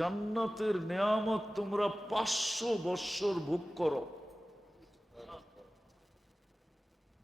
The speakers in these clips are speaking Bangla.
জান্নাতের নেয়ামত তোমরা পাঁচশো বৎসর ভোগ করো।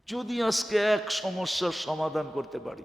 যদি আজকে এক সমস্যার সমাধান করতে পারি,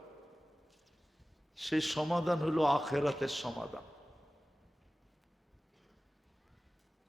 সেই সমাধান হলো আখেরাতের সমাধান।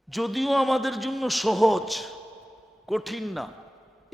যদিও আমাদের জন্য সহজ, কঠিন না,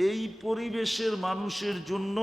এই পরিবেশের মানুষের জন্য,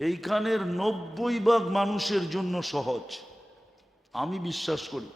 এইখানের নব্বই ভাগ মানুষের জন্য সহজ। আমি বিশ্বাস করি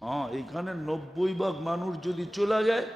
হ্যাঁ এইখানে নব্বই ভাগ মানুষ যদি চলে যায়,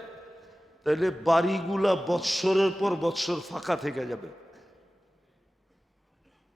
তাহলে বাড়িগুলা বৎসরের পর বৎসর ফাঁকা থেকে যাবে।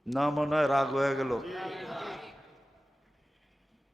না মনে হয় রাগ হয়ে গেল?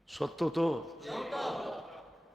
সত্য তো?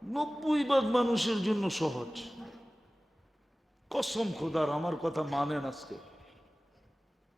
নব্বই ভাগ মানুষের জন্য সহজ। কসম খোদার, আমার কথা মানেন আজকে।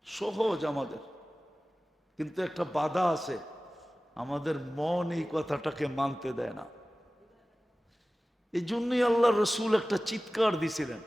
সহজ আমাদের। কিন্তু একটা বাধা আছে। আমাদের মন এই কথাটাকে মানতে দেয় না। এই জন্যই আল্লাহ রসুল একটা চিৎকার দিছিলেন।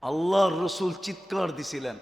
আল্লাহর রসুল চিৎকার দিছিলেন।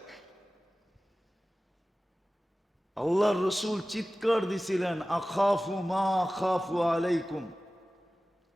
আল্লাহর রসুল চিৎকার দিছিলেন, আখাফু মা আখাফু আলাইকুম।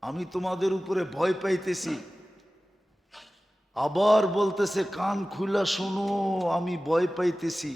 আমি তোমাদের উপরে ভয় পাইতেছি। আবার বলতেছে, কান খুলা শোনো, আমি ভয় পাইতেছি।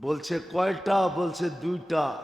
বলছে কয়টা? বলছে দুইটা।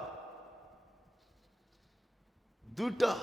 দুইটা।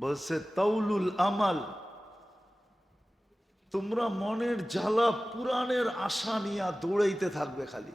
বলছে, তাউলুল আমাল। তোমরা মনের জ্বালা পুরাণের আশা নিয়ে দৌড়াইতে থাকবে খালি।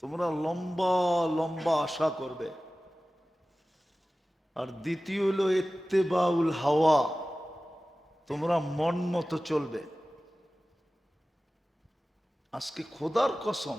তোমরা লম্বা লম্বা আশা করবে। আর দ্বিতীয় হলো, এত্তেবাউল হাওয়া। তোমরা মন মতো চলবে। আজকে খোদার কসম,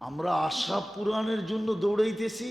আমরা আশা পুরাণের জন্য দৌড়াইতেছি,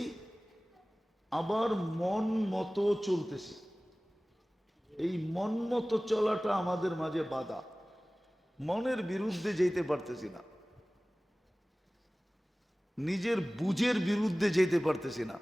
আবার মন মতো চলতেছি। এই মন মতো চলাটা আমাদের মাঝে বাধা, মনের বিরুদ্ধে যেতে পারতেছি না। নিজের বুঝের বিরুদ্ধে যেতে পারতেছি না।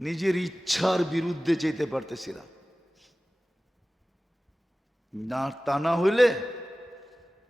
নিজের ইচ্ছার বিরুদ্ধে যেতে পারতেছি না। তা না হইলে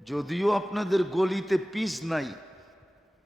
যদিও আপনাদের গলিতে পিস নাই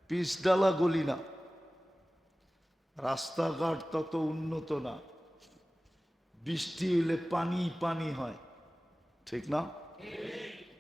পিস ডালা গলি না। রাস্তাঘাট তত উন্নত না। বৃষ্টি হলে পানি পানি হয়, ঠিক না?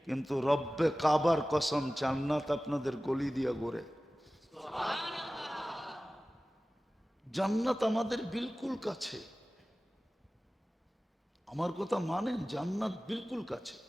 কিন্তু রব্বে কাবার কসম জান্নাত আপনাদের গলি দিয়া গড়ে জান্নাত আমাদের বিলকুল কাছে। আমার কথা মানেন, জান্নাত বিলকুল কাছে।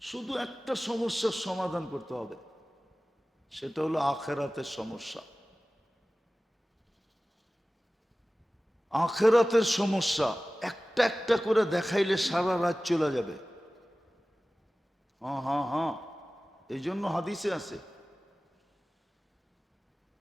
শুধু একটা সমস্যার সমাধান করতে হবে। সেটা হলো আখেরাতের সমস্যা। আখেরাতের সমস্যা, একটা একটা করে দেখাইলে সারা রাত চলে যাবে। হ্যাঁ হ্যাঁ হ্যাঁ এই জন্য হাদিসে আছে।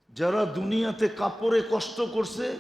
যারা দুনিয়াতে কাপড়ে কষ্ট করছে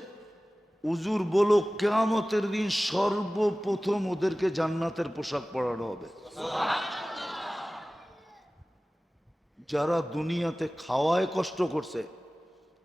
উজুর বলো কেয়ামতের দিন সর্বপ্রথম ওদেরকে জান্নাতের পোশাক পরানো হবে। যারা দুনিয়াতে খাওয়ায় কষ্ট করছে,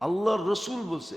আল্লাহর রসুল বলছে,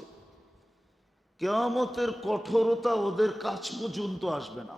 কেয়ামতের কঠোরতা ওদের কাছ পর্যন্ত আসবে না।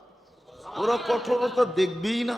ওরা কঠোরতা দেখবেই না।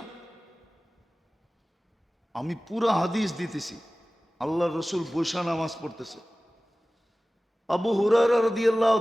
আমি পুরা হাদিস দিতেছি আল্লাহ রসুল বৈশা নামাজ পড়তেছে। আবু হুরারা রদি আল্লাহ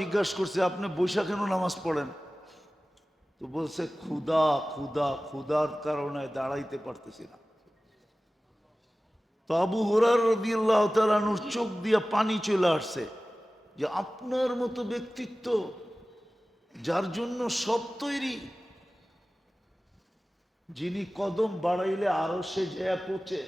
জিজ্ঞাসা করছে, আপনি বৈশা কেন নামাজ পড়েন? তো বলছে ক্ষুদা ক্ষুদা ক্ষুদার কারণে দাঁড়াইতে পারতেছি না। তো আবু হুরার রদি আল্লাহ তালুর চোখ দিয়ে পানি চলে আসছে যে আপনার মতো ব্যক্তিত্ব যার জন্য সব তৈরি। যিনি কদম বাড়াইলে আরও সে জয়া পচে।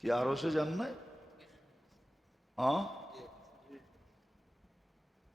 কি আরও সে জান নাই?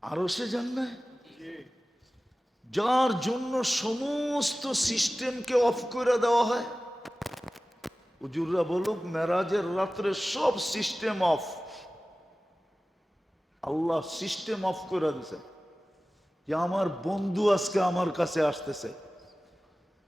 আরও সে জান নাই? যার জন্য সমস্ত সিস্টেমকে অফ করে দেওয়া হয়। হুজুররা বলুক, মেরাজের রাত্রে সব system of Allah system off করে দিছে যে আমার বন্ধু আজকে আমার কাছে আসতেছে।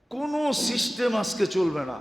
কোনো সিস্টেম আজকে চলবে না।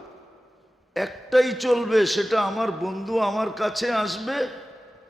একটাই চলবে, সেটা আমার বন্ধু আমার কাছে আসবে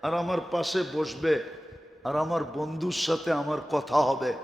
আর আমার পাশে বসবে আর আমার বন্ধুর সাথে আমার কথা হবে।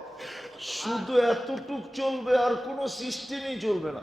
শুধু এতটুক চলবে আর কোনো সিস্টেমই চলবে না।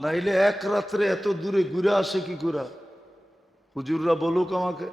নাইলে এক রাত্রে এত দূরে ঘুরে আসে কি করে? হুজুররা বলুক আমাকে।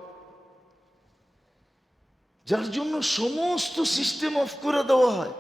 যার জন্য সমস্ত সিস্টেম অফ করে দেওয়া হয়।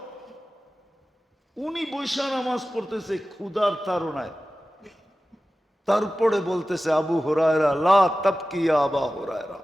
উনি বৈশা নামাজ পড়তেছে ক্ষুদার তারণায়। তারপরে বলতেছে, আবু হরায়রা, লা তাবকিয়া আবা হরায়রা।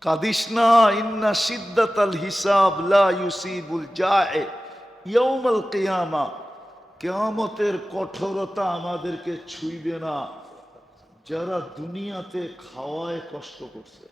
কাদিস না, ইন্না সিদ্দাতাল হিসাব লা ইউসিবুল জায়ে ইয়াউমাল কিয়ামা। কিয়ামতের কঠোরতা আমাদেরকে ছুঁইবে না। যারা দুনিয়াতে খাওয়ায় কষ্ট করছে,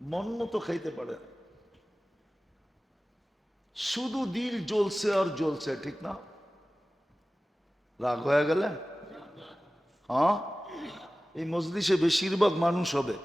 মন মতো খাইতে পারে শুধু দিল জ্বলছে আর জ্বলছে, ঠিক না? রাগ হয়ে গেলেন হ্যাঁ? এই মজলিসে বেশিরভাগ মানুষ হবে।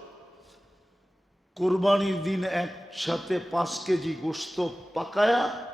কোরবানির দিন একসাথে পাঁচ কেজি গোস্ত পাকায়া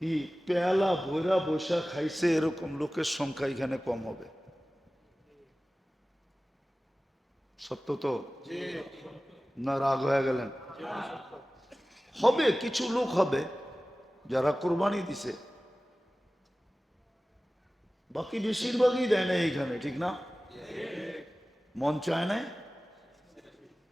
কি পেয়ালা বইরা বৈশা খাইছে এরকম লোকের সংখ্যা এখানে কম হবে। সত্য তো? না রাগ হয়ে গেলেন। হবে কিছু লোক হবে যারা কোরবানি দিছে। বাকি বেশিরভাগই দেয় না এইখানে ঠিক না? মন চায় নাই?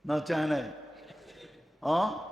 না চায় নাই? হ্যাঁ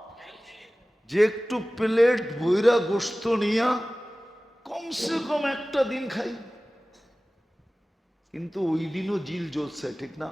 যে একটু প্লেট ভৈরা গোস্ত নিয়া কমসে কম একটা দিন খাই। কিন্তু ওই দিনও জিল জ্বলছে, ঠিক না?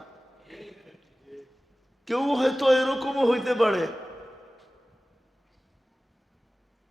কেউ হয়তো এরকমও হইতে পারে।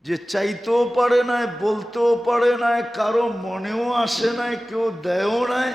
যে চাইতেও পারে নাই, বলতেও পারে নাই, কারও মনেও আসে নাই, কেউ দেয়ও নাই,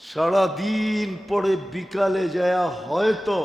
সারাদিন পরে বিকালে যায় হয়তো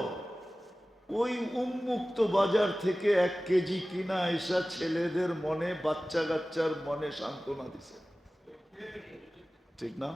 ওই উন্মুক্ত বাজার থেকে এক কেজি কিনা এসা ছেলেদের মনে বাচ্চা কাচ্চার মনে সান্ত্বনা দিছে। ঠিক না?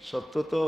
সত্য তো?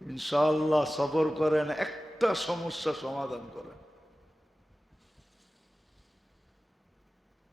ইনশাল্লাহ সবর করেন, একটা সমস্যা সমাধান করেন।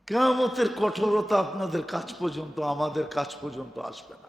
কেমতের কঠোরতা আপনাদের কাজ পর্যন্ত, আমাদের কাজ পর্যন্ত আসবে না।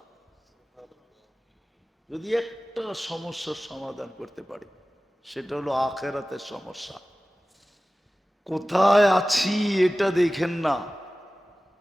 যদি একটা সমস্যার সমাধান করতে পারি, সেটা হলো আখেরাতের সমস্যা। কোথায় আছি এটা দেখেন না,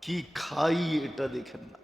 কি খাই এটা দেখেন না,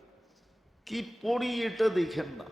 কি পড়ি এটা দেখেন না,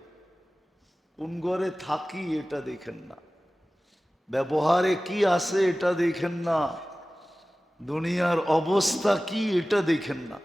কোন ঘরে থাকি এটা দেখেন না, ব্যবহারে কি আছে এটা দেখেন না, দুনিয়ার অবস্থা কি এটা দেখেন না।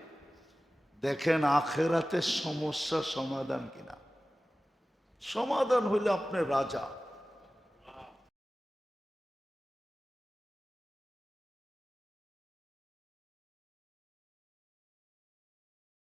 দেখেন আখেরাতের সমস্যা সমাধান কিনা। সমাধান হইলে আপনি রাজা।